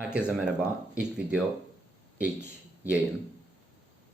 Herkese merhaba. İlk video, ilk yayın.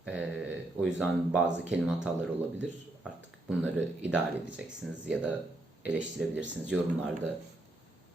Ee, o yüzden bazı kelime hataları olabilir. Artık bunları idare edeceksiniz ya da eleştirebilirsiniz. Yorumlarda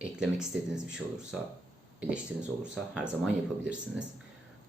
eklemek istediğiniz bir şey olursa, eleştiriniz olursa her zaman yapabilirsiniz.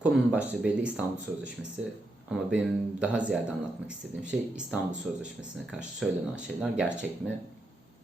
Konunun başlığı belli İstanbul Sözleşmesi. Ama benim daha ziyade anlatmak istediğim şey İstanbul Sözleşmesi'ne karşı söylenen şeyler gerçek mi?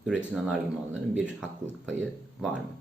Üretilen argümanların bir haklılık payı var mı?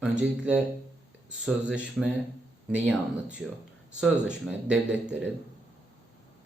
Öncelikle sözleşme neyi anlatıyor? Sözleşme devletlerin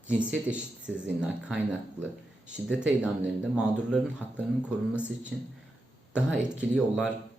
cinsiyet eşitsizliğinden kaynaklı şiddet eylemlerinde mağdurların haklarının korunması için daha etkili yollar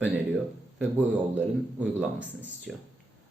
öneriyor ve bu yolların uygulanmasını istiyor.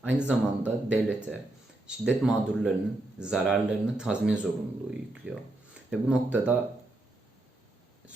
Aynı zamanda devlete şiddet mağdurlarının zararlarını tazmin zorunluluğu yüklüyor. Ve bu noktada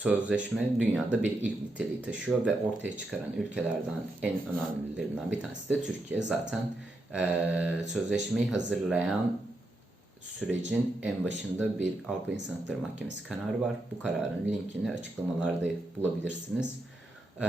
sözleşme dünyada bir ilk niteliği taşıyor ve ortaya çıkaran ülkelerden en önemlilerinden bir tanesi de Türkiye. Zaten eee, sözleşmeyi hazırlayan sürecin en başında bir Avrupa İnsan Hakları Mahkemesi kararı var. Bu kararın linkini açıklamalarda bulabilirsiniz. Eee,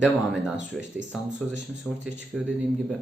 devam eden süreçte İstanbul Sözleşmesi ortaya çıkıyor dediğim gibi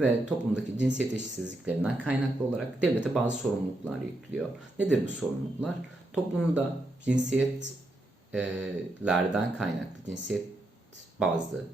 ve toplumdaki cinsiyet eşitsizliklerinden kaynaklı olarak devlete bazı sorumluluklar yüklüyor. Nedir bu sorumluluklar? Toplumda cinsiyetlerden kaynaklı, cinsiyet bazlı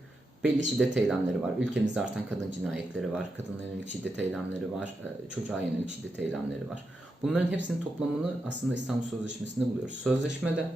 belli şiddet eylemleri var. Ülkemizde artan kadın cinayetleri var, kadına yönelik şiddet eylemleri var, çocuğa yönelik şiddet eylemleri var. Bunların hepsinin toplamını aslında İstanbul Sözleşmesi'nde buluyoruz. Sözleşmede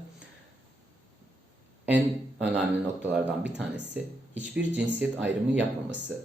en önemli noktalardan bir tanesi hiçbir cinsiyet ayrımı yapmaması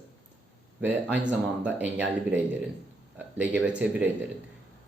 ve aynı zamanda engelli bireylerin, LGBT bireylerin,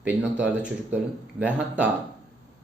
belli noktalarda çocukların ve hatta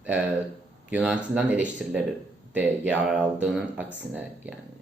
e, yöneltilen eleştirileri de yer aldığının aksine yani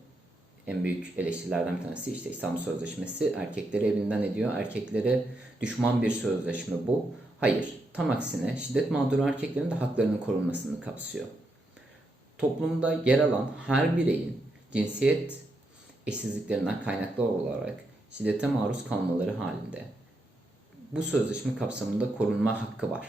en büyük eleştirilerden bir tanesi işte İstanbul Sözleşmesi erkekleri evinden ediyor. Erkeklere düşman bir sözleşme bu. Hayır. Tam aksine şiddet mağduru erkeklerin de haklarının korunmasını kapsıyor. Toplumda yer alan her bireyin cinsiyet eşsizliklerinden kaynaklı olarak şiddete maruz kalmaları halinde bu sözleşme kapsamında korunma hakkı var.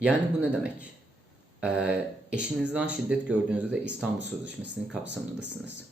Yani bu ne demek? Ee, eşinizden şiddet gördüğünüzde de İstanbul Sözleşmesi'nin kapsamındasınız.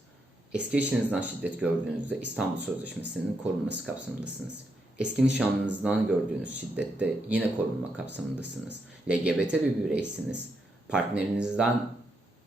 Eski eşinizden şiddet gördüğünüzde İstanbul Sözleşmesi'nin korunması kapsamındasınız. Eski nişanlınızdan gördüğünüz şiddette yine korunma kapsamındasınız. LGBT bir bireysiniz. Partnerinizden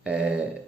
e,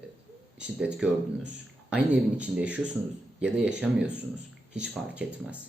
şiddet gördünüz. Aynı evin içinde yaşıyorsunuz ya da yaşamıyorsunuz. Hiç fark etmez.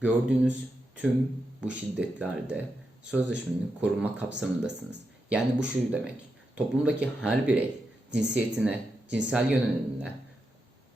Gördüğünüz tüm bu şiddetlerde sözleşmenin korunma kapsamındasınız. Yani bu şu demek. Toplumdaki her birey cinsiyetine, cinsel yönelimine,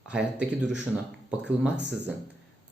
hayattaki duruşuna bakılmaksızın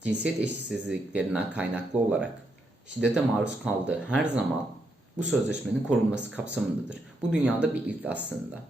cinsiyet eşitsizliklerinden kaynaklı olarak şiddete maruz kaldığı her zaman bu sözleşmenin korunması kapsamındadır. Bu dünyada bir ilk aslında.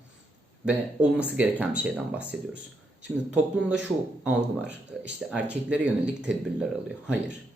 Ve olması gereken bir şeyden bahsediyoruz. Şimdi toplumda şu algı var. İşte erkeklere yönelik tedbirler alıyor. Hayır.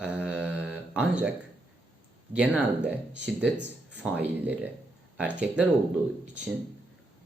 Ee, ancak genelde şiddet failleri erkekler olduğu için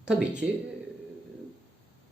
tabii ki e,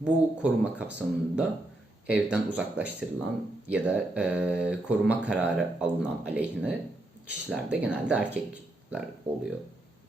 bu koruma kapsamında evden uzaklaştırılan ya da e, koruma kararı alınan aleyhine kişiler de genelde erkekler oluyor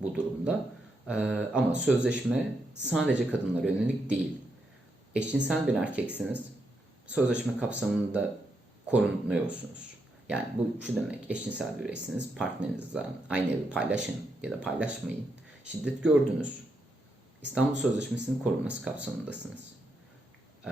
bu durumda. E, ama sözleşme sadece kadınlara yönelik değil. Eşcinsel bir erkeksiniz. Sözleşme kapsamında korunuyorsunuz. Yani bu şu demek eşcinsel bireysiniz. Partnerinizden aynı evi paylaşın ya da paylaşmayın. Şiddet gördünüz. İstanbul Sözleşmesi'nin korunması kapsamındasınız. Ee,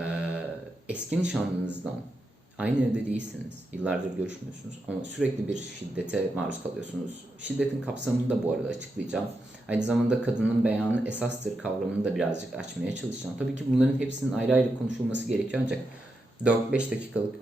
eski nişanlınızdan aynı evde değilsiniz. Yıllardır görüşmüyorsunuz ama sürekli bir şiddete maruz kalıyorsunuz. Şiddetin kapsamını da bu arada açıklayacağım. Aynı zamanda kadının beyanı esastır kavramını da birazcık açmaya çalışacağım. Tabii ki bunların hepsinin ayrı ayrı konuşulması gerekiyor ancak 4-5 dakikalık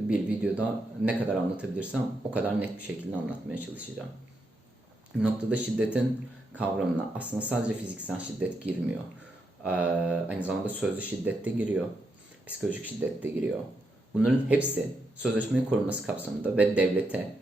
bir videoda ne kadar anlatabilirsem o kadar net bir şekilde anlatmaya çalışacağım. Noktada şiddetin kavramına aslında sadece fiziksel şiddet girmiyor. Aynı zamanda sözlü şiddet de giriyor. Psikolojik şiddet de giriyor. Bunların hepsi sözleşmenin korunması kapsamında ve devlete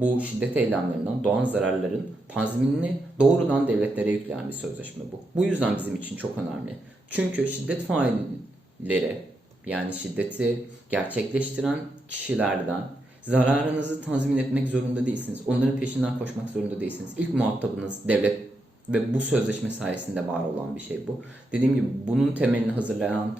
bu şiddet eylemlerinden doğan zararların tazminini doğrudan devletlere yükleyen bir sözleşme bu. Bu yüzden bizim için çok önemli. Çünkü şiddet failleri yani şiddeti gerçekleştiren kişilerden zararınızı tazmin etmek zorunda değilsiniz. Onların peşinden koşmak zorunda değilsiniz. İlk muhatabınız devlet ve bu sözleşme sayesinde var olan bir şey bu. Dediğim gibi bunun temelini hazırlayan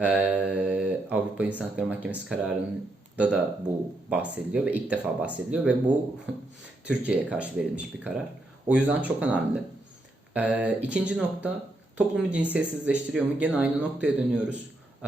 Ee, Avrupa İnsan Hakları Mahkemesi kararında da bu bahsediliyor ve ilk defa bahsediliyor ve bu Türkiye'ye karşı verilmiş bir karar. O yüzden çok önemli. Ee, ikinci nokta toplumu cinsiyetsizleştiriyor mu? Gene aynı noktaya dönüyoruz. Ee,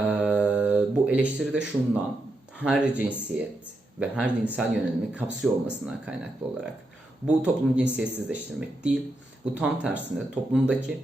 bu eleştiri de şundan her cinsiyet ve her cinsel yönelimi kapsıyor olmasından kaynaklı olarak. Bu toplumu cinsiyetsizleştirmek değil. Bu tam tersine toplumdaki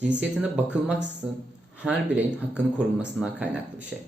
cinsiyetine bakılmaksızın her bireyin hakkını korunmasından kaynaklı bir şey.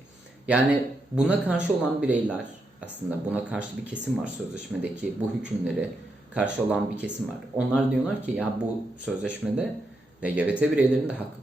Yani buna karşı olan bireyler aslında buna karşı bir kesim var sözleşmedeki bu hükümleri karşı olan bir kesim var. Onlar diyorlar ki ya bu sözleşmede LGBT bireylerin de hakkı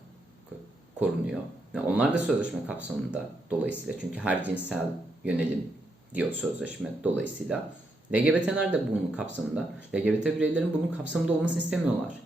korunuyor. Onlar da sözleşme kapsamında dolayısıyla çünkü her cinsel yönelim diyor sözleşme dolayısıyla. LGBT'ler de bunun kapsamında. LGBT bireylerin bunun kapsamında olmasını istemiyorlar.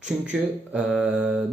Çünkü e,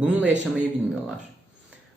bununla yaşamayı bilmiyorlar.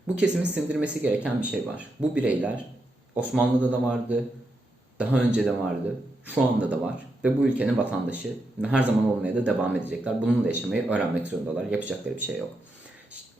Bu kesimin sindirmesi gereken bir şey var. Bu bireyler Osmanlı'da da vardı, daha önce de vardı, şu anda da var ve bu ülkenin vatandaşı her zaman olmaya da devam edecekler. Bununla yaşamayı öğrenmek zorundalar. Yapacakları bir şey yok.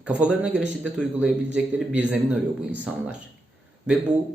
Kafalarına göre şiddet uygulayabilecekleri bir zemin arıyor bu insanlar. Ve bu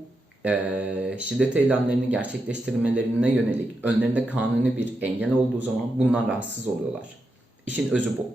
e, şiddet eylemlerini gerçekleştirmelerine yönelik önlerinde kanuni bir engel olduğu zaman bundan rahatsız oluyorlar. İşin özü bu.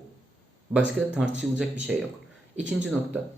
Başka tartışılacak bir şey yok. İkinci nokta.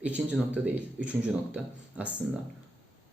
İkinci nokta değil. Üçüncü nokta aslında.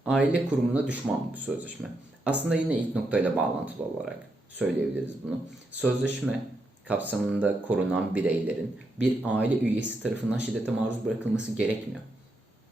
Aile kurumuna düşman bu sözleşme. Aslında yine ilk noktayla bağlantılı olarak söyleyebiliriz bunu. Sözleşme kapsamında korunan bireylerin bir aile üyesi tarafından şiddete maruz bırakılması gerekmiyor.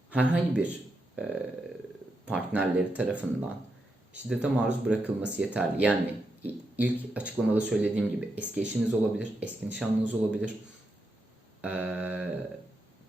Herhangi bir e, partnerleri tarafından şiddete maruz bırakılması yeterli. Yani ilk açıklamada söylediğim gibi eski eşiniz olabilir, eski nişanlınız olabilir,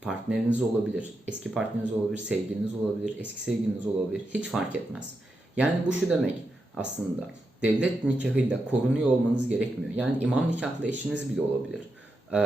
partneriniz olabilir, eski partneriniz olabilir, sevgiliniz olabilir, eski sevgiliniz olabilir. Hiç fark etmez. Yani bu şu demek aslında. Devlet nikahıyla korunuyor olmanız gerekmiyor. Yani imam nikahlı eşiniz bile olabilir. Ee,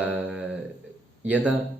ya da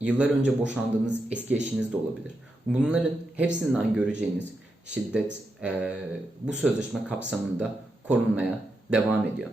yıllar önce boşandığınız eski eşiniz de olabilir. Bunların hepsinden göreceğiniz şiddet e, bu sözleşme kapsamında korunmaya devam ediyor.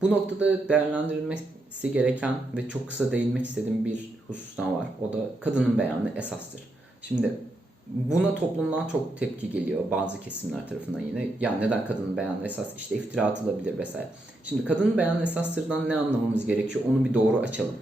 Bu noktada değerlendirilmesi gereken ve çok kısa değinmek istediğim bir husustan var. O da kadının beyanı esastır. Şimdi buna toplumdan çok tepki geliyor bazı kesimler tarafından yine. Ya neden kadının beyanı esas işte iftira atılabilir vesaire. Şimdi kadının beyanı esastırdan ne anlamamız gerekiyor onu bir doğru açalım.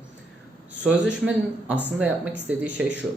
Sözleşmenin aslında yapmak istediği şey şu.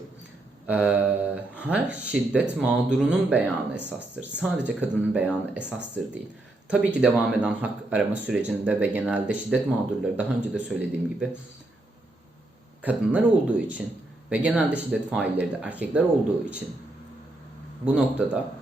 Her şiddet mağdurunun beyanı esastır. Sadece kadının beyanı esastır değil. Tabii ki devam eden hak arama sürecinde ve genelde şiddet mağdurları daha önce de söylediğim gibi kadınlar olduğu için ve genelde şiddet failleri de erkekler olduğu için bu noktada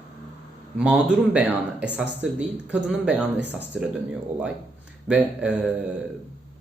mağdurun beyanı esastır değil, kadının beyanı esastıra dönüyor olay. Ve e,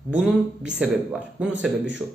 bunun bir sebebi var. Bunun sebebi şu.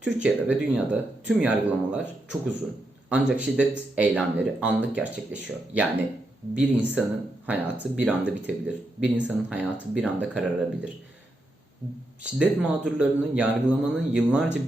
Türkiye'de ve dünyada tüm yargılamalar çok uzun. Ancak şiddet eylemleri anlık gerçekleşiyor. Yani bir insanın hayatı bir anda bitebilir. Bir insanın hayatı bir anda kararabilir. Şiddet mağdurlarının yargılamanın yıllarca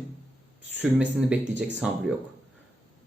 sürmesini bekleyecek sabrı yok.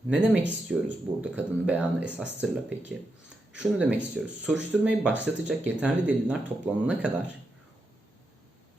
Ne demek istiyoruz burada kadının beyanı esastırla peki? Şunu demek istiyoruz. Soruşturmayı başlatacak yeterli deliller toplanana kadar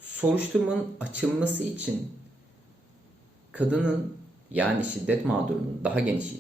soruşturmanın açılması için kadının yani şiddet mağdurunun daha geniş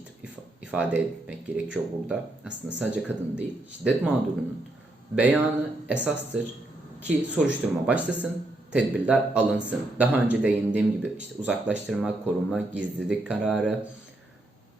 ifade etmek gerekiyor burada. Aslında sadece kadın değil. Şiddet mağdurunun beyanı esastır ki soruşturma başlasın, tedbirler alınsın. Daha önce değindiğim gibi işte uzaklaştırma, koruma, gizlilik kararı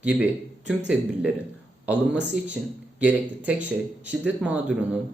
gibi tüm tedbirlerin alınması için gerekli tek şey şiddet mağdurunun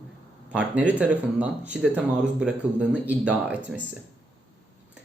partneri tarafından şiddete maruz bırakıldığını iddia etmesi.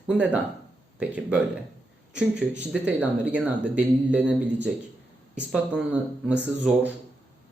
Bu neden peki böyle? Çünkü şiddet eylemleri genelde delillenebilecek, ispatlanması zor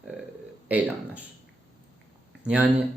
e, eylemler. Yani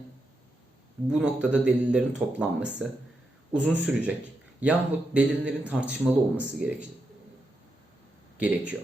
bu noktada delillerin toplanması uzun sürecek. Yahut delillerin tartışmalı olması gerek gerekiyor.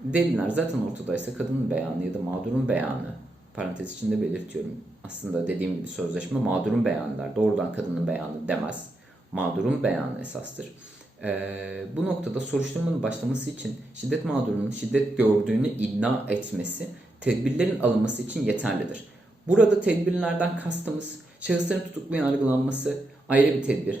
Deliller zaten ortadaysa kadının beyanı ya da mağdurun beyanı parantez içinde belirtiyorum. Aslında dediğim gibi sözleşme mağdurun beyanılar. Doğrudan kadının beyanı demez. Mağdurun beyanı esastır. Ee, bu noktada soruşturmanın başlaması için şiddet mağdurunun şiddet gördüğünü iddia etmesi tedbirlerin alınması için yeterlidir. Burada tedbirlerden kastımız şahısların tutuklu yargılanması ayrı bir tedbir.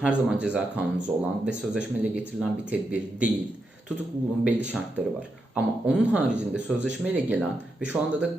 Her zaman ceza kanunumuzda olan ve sözleşmeyle getirilen bir tedbir değil. Tutukluluğun belli şartları var. Ama onun haricinde sözleşmeyle gelen ve şu anda da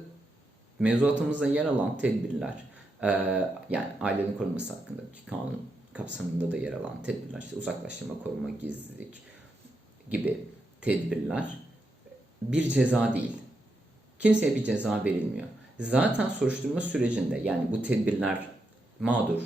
mevzuatımızda yer alan tedbirler, yani ailenin korunması hakkındaki kanun kapsamında da yer alan tedbirler, işte uzaklaştırma, koruma, gizlilik gibi tedbirler bir ceza değil. Kimseye bir ceza verilmiyor. Zaten soruşturma sürecinde yani bu tedbirler mağdur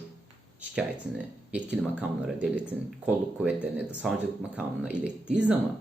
şikayetini yetkili makamlara, devletin kolluk kuvvetlerine ya da savcılık makamına ilettiği zaman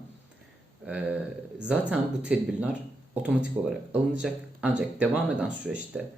e, zaten bu tedbirler otomatik olarak alınacak. Ancak devam eden süreçte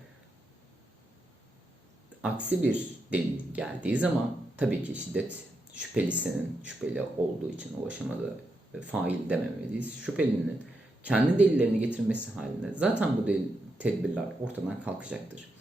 aksi bir delil geldiği zaman tabii ki şiddet şüphelisinin şüpheli olduğu için o aşamada e, fail dememeliyiz. Şüphelinin kendi delillerini getirmesi halinde zaten bu delil, tedbirler ortadan kalkacaktır.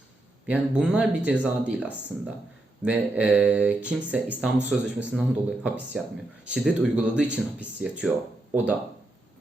Yani bunlar bir ceza değil aslında. Ve e, kimse İstanbul Sözleşmesi'nden dolayı hapis yatmıyor. Şiddet uyguladığı için hapis yatıyor. O da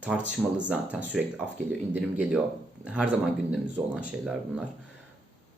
tartışmalı zaten. Sürekli af geliyor, indirim geliyor. Her zaman gündemimizde olan şeyler bunlar.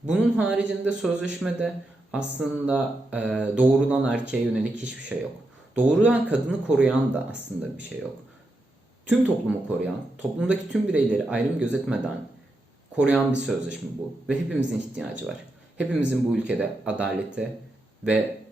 Bunun haricinde sözleşmede aslında e, doğrudan erkeğe yönelik hiçbir şey yok. Doğrudan kadını koruyan da aslında bir şey yok. Tüm toplumu koruyan, toplumdaki tüm bireyleri ayrım gözetmeden koruyan bir sözleşme bu. Ve hepimizin ihtiyacı var. Hepimizin bu ülkede adalete ve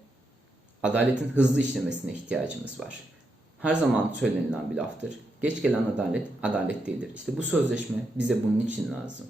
adaletin hızlı işlemesine ihtiyacımız var. Her zaman söylenilen bir laftır. Geç gelen adalet, adalet değildir. İşte bu sözleşme bize bunun için lazım.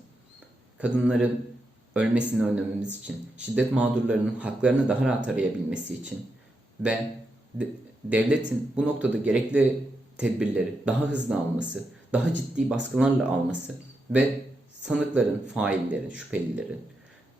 Kadınların ölmesini önlememiz için, şiddet mağdurlarının haklarını daha rahat arayabilmesi için ve de- devletin bu noktada gerekli tedbirleri daha hızlı alması, daha ciddi baskılarla alması ve sanıkların, faillerin, şüphelilerin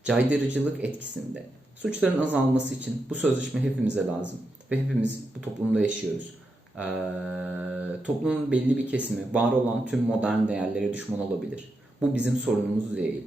caydırıcılık etkisinde suçların azalması için bu sözleşme hepimize lazım ve hepimiz bu toplumda yaşıyoruz. Ee, toplumun belli bir kesimi var olan tüm modern değerlere düşman olabilir. Bu bizim sorunumuz değil.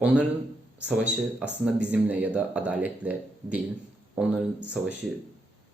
Onların savaşı aslında bizimle ya da adaletle değil. Onların savaşı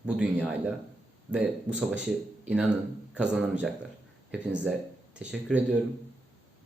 bu dünyayla ve bu savaşı inanın kazanamayacaklar. Hepinize teşekkür ediyorum.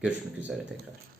Görüşmek üzere tekrar.